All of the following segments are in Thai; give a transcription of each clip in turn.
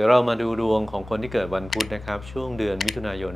ดี๋ยวเรามาดูดวงของคนที่เกิดวันพุธนะครับ ช่วงเดือนมิถุนายน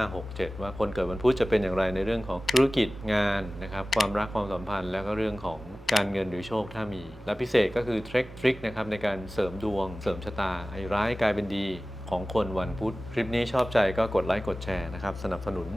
2567 ว่าคนเกิดวันพุธจะเป็นอย่างไรในเรื่องของธุรกิจงานนะครับความรักความสัมพันธ์ แล้วก็เรื่องของการเงินหรือโชคถ้ามี และพิเศษก็คือเทคทริคนะครับในการเสริมดวง เสริมชะตาไอ้ร้ายกลายเป็นดีของคนวันพุธคลิปนี้ชอบใจก็กดไลค์กดแชร์นะครับสนับสนุน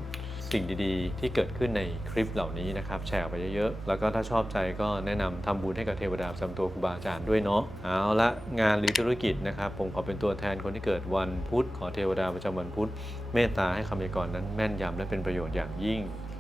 สิ่งดีๆ ที่เกิดขึ้นในคลิปเหล่านี้นะครับ แชร์ออกไปเยอะๆ แล้วก็ถ้าชอบใจก็แนะนำทำบุญให้กับเทวดาประจำตัวครูบาอาจารย์ด้วยเนาะเอาละงานหรือธุรกิจนะครับ ผมขอเป็นตัวแทนคนที่เกิดวันพุธขอเทวดาประจำวันพุธเมตตาให้คำพยากรณ์นั้นแม่นยำและเป็นประโยชน์อย่างยิ่ง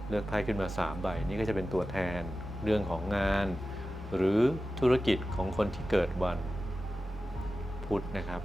เลือกไพ่ขึ้นมา3ใบนี่ก็จะเป็นตัวแทนเรื่องของงาน หรือธุรกิจของคนที่เกิดวันพุธนะครับ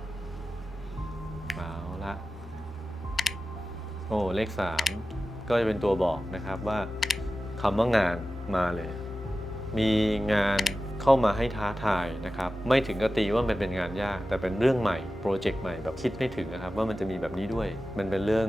เอาละโอ้ เลข 3 ก็จะเป็นตัวบอกนะครับว่าคำว่างานมาเลย มีงานเข้ามาให้ท้าทายนะครับ ไม่ถึงกับตีว่ามันเป็นงานยาก แต่เป็นเรื่องใหม่โปรเจกต์ใหม่แบบคิดไม่ถึงนะครับ ว่ามันจะมีแบบนี้ด้วย มันเป็นเรื่อง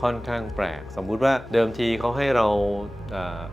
ค่อนข้างแปลก สมมุติว่าเดิมทีเขาให้เรา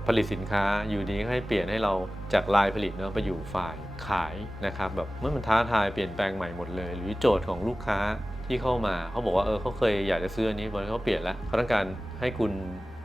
ผลิตสินค้าอยู่ดีให้เปลี่ยนให้เราจากลายผลิตเนาะไปอยู่ฝ่ายขายนะครับแบบเมื่อมันท้าทายเปลี่ยนแปลงใหม่หมดเลย หรือโจทย์ของลูกค้า ที่เข้ามาเขาบอกว่าเออเขาเคยอยากจะซื้ออันนี้มันเขาเปลี่ยนแล้วเขาต้องการให้คุณ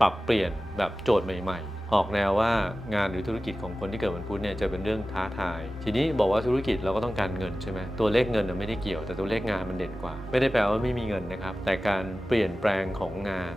ปรับเปลี่ยนแบบโจทย์ใหม่ ๆ ออกแนวว่างานหรือธุรกิจของคนที่เกิดวันพุธเนี่ยจะเป็นเรื่องท้าทาย ทีนี้บอกว่าธุรกิจเราก็ต้องการเงินใช่ไหมตัวเลขเงินไม่ได้เกี่ยวแต่ตัวเลขงานมันเด่นกว่า ไม่ได้แปลว่าไม่มีเงินนะครับแต่การเปลี่ยนแปลงของงาน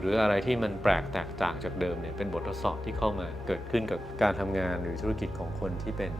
หรืออะไรที่มันแปลกแตกต่างจากเดิมเนี่ยเป็นบททดสอบที่เข้ามาเกิดขึ้นกับการทำงานหรือธุรกิจของคนที่เป็น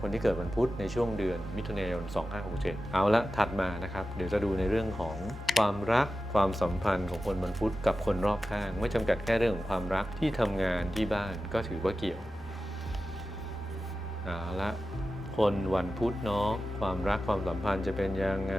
คนที่เกิดวันพุธในช่วงเดือนมิถุนายน 2567 เอาละถัดมานะครับ เดี๋ยวจะดูในเรื่องของความรักความสัมพันธ์ของคนวันพุธกับคนรอบข้าง ไม่จำกัดแค่เรื่องของความรักที่ทำงานที่บ้านก็ถือว่าเกี่ยวเอาละคนวันพุธเนาะความรักความสัมพันธ์จะเป็นยังไง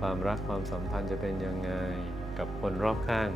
ความรักความสัมพันธ์จะเป็นยังไง กับคนรอบข้าง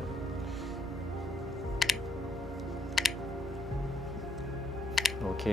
โอเค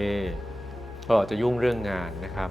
ก็จะยุ่งเรื่องงานนะครับ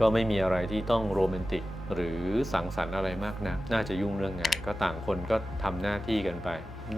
ก็ไม่มีอะไรที่ต้องโรแมนติกหรือสังสรรค์อะไรมากนะักน่าจะยุ่งเรื่องงาน ก็ต่างคนก็ทำหน้าที่กันไป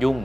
ยุ่ง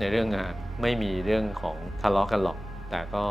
ในเรื่องงานไม่มีเรื่องของทะเลาะกันหรอก แต่ก็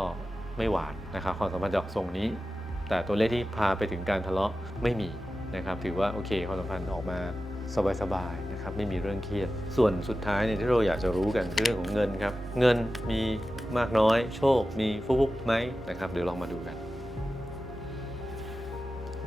ไม่หวานนะครับความสัมพันธ์จะออกทรงนี้ แต่ตัวเลขที่พาไปถึงการทะเลาะไม่มีนะครับ ถือว่าโอเคความสัมพันธ์ออกมา สบายๆนะครับไม่มีเรื่องเครียด ส่วนสุดท้ายเนี่ยที่เราอยากจะรู้กันคือเรื่องของเงินครับ เงินมีมากน้อย โชค มีฟุกๆไหมนะครับเดี๋ยวลองมาดูกัน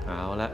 เอาละ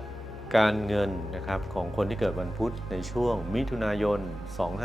การเงินนะครับของคนที่เกิดวันพุธในช่วงมิถุนายน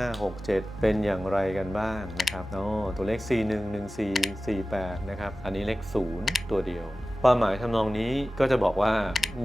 2567 เป็นอย่างไรกันบ้างนะครับโอ้ตัวเลข 411448 นะครับ อันนี้เลข 0 ตัวเดียว ความหมายทำนองนี้ก็จะบอกว่า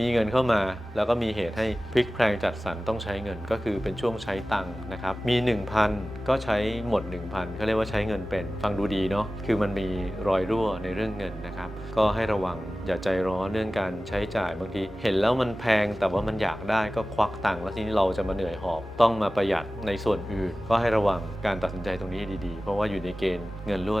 มีเงินเข้ามา แล้วก็มีเหตุให้พลิกแพลงจัดสรรต้องใช้เงินก็คือเป็นช่วงใช้ตังค์นะครับมี 1,000 ก็ใช้หมด 1,000เขาเรียกว่าใช้เงินเป็นฟังดูดีเนาะคือมันมีรอยรั่วในเรื่องเงินนะครับก็ให้ระวังอย่าใจร้อนเรื่องการใช้จ่ายบางที เห็นแล้วมันแพงแต่ว่ามันอยากได้ก็ควักตังค์แล้วทีนี้เราจะมาเหนื่อยหอบต้องมาประหยัดในส่วนอื่น ก็ให้ระวังการตัดสินใจตรงนี้ให้ดีๆ เพราะว่าอยู่ในเกณฑ์เงินรั่ว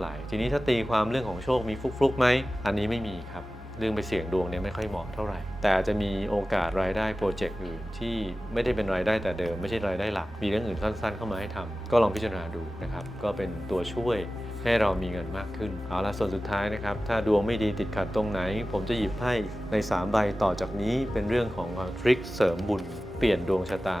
ไหล ทีนี้ถ้าตีความเรื่องของโชคมีฟลุกๆไหมอันนี้ไม่มีครับ เรื่องไปเสี่ยงดวงเนี่ยไม่ค่อยเหมาะเท่าไหร่ แต่จะมีโอกาสรายได้โปรเจกต์อื่นที่ไม่ได้เป็นรายได้แต่เดิม ไม่ใช่รายได้หลัก มีเรื่องอื่นสั้นๆ เข้ามาให้ทำก็ลองพิจารณาดูนะครับ ก็เป็นตัวช่วยให้เรามีเงินมากขึ้น เอาละส่วนสุดท้ายนะครับ ถ้าดวงไม่ดีติดขัดตรงไหน ผมจะหยิบให้ใน3ใบต่อจากนี้เป็นเรื่องของทริคเสริมบุญ เปลี่ยนดวงชะตา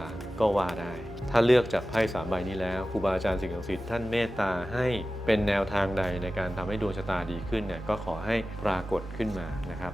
ก็ว่าได้ ถ้าเลือกจากไพ่สามใบนี้แล้วครูบาอาจารย์สิ่งศักดิ์สิทธิ์ท่านเมตตาให้เป็นแนวทางใดในการทำให้ดวงชะตาดีขึ้นเนี่ยก็ขอให้ปรากฏขึ้นมานะครับ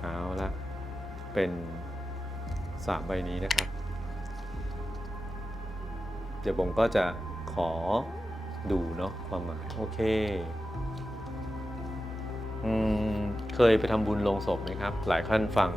เอาละเป็น3ใบนี้นะครับ เดี๋ยวผมก็จะขอดูเนาะความหมายโอเค เคยไปทำบุญลงศพไหมครับ หลายท่านฟัง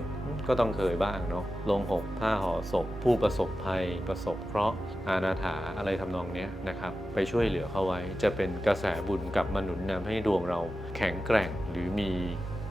ก็ต้องเคยบ้างเนาะลงหกผ้าห่อศพ ผู้ประสบภัย ประสบเคราะห์อาณาถาอะไรทำนองนี้นะครับ ไปช่วยเหลือเขาไว้ จะเป็นกระแสบุญกลับมาหนุนนำให้ดวงเราแข็งแกร่งหรือมี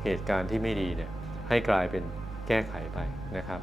เหตุการณ์ที่ไม่ดีเนี่ยให้กลายเป็นแก้ไขไปนะครับ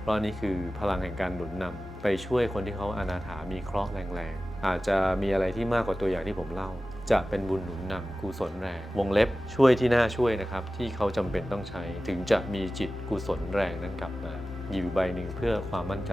เพราะนี่คือพลังแห่งการหนุนนำไปช่วยคนที่เขาอนาถามีเคราะห์แรงๆ อาจจะมีอะไรที่มากกว่าตัวอย่างที่ผมเล่า จะเป็นบุญหนุนนำกุศลแรง วงเล็บช่วยที่น่าช่วยนะครับ ที่เขาจำเป็นต้องใช้ ถึงจะมีจิตกุศลแรงนั้นกลับมาหยิบใบหนึ่งเพื่อความมั่นใจ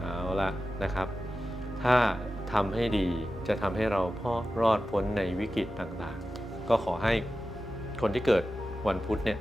เอาละนะครับ ถ้าทำให้ดีจะทำให้เราพ่อรอดพ้นในวิกฤตต่างๆ ก็ขอให้คนที่เกิดวันพุธเนี่ย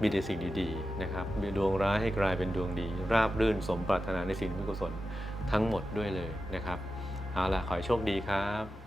มีแต่สิ่งดีๆนะครับมีดวงร้ายให้กลายเป็นดวงดี ราบรื่นสมปรารถนาในสิ่งมิตกุศลทั้งหมดด้วยเลยนะครับ เอาล่ะขอให้โชคดีครับ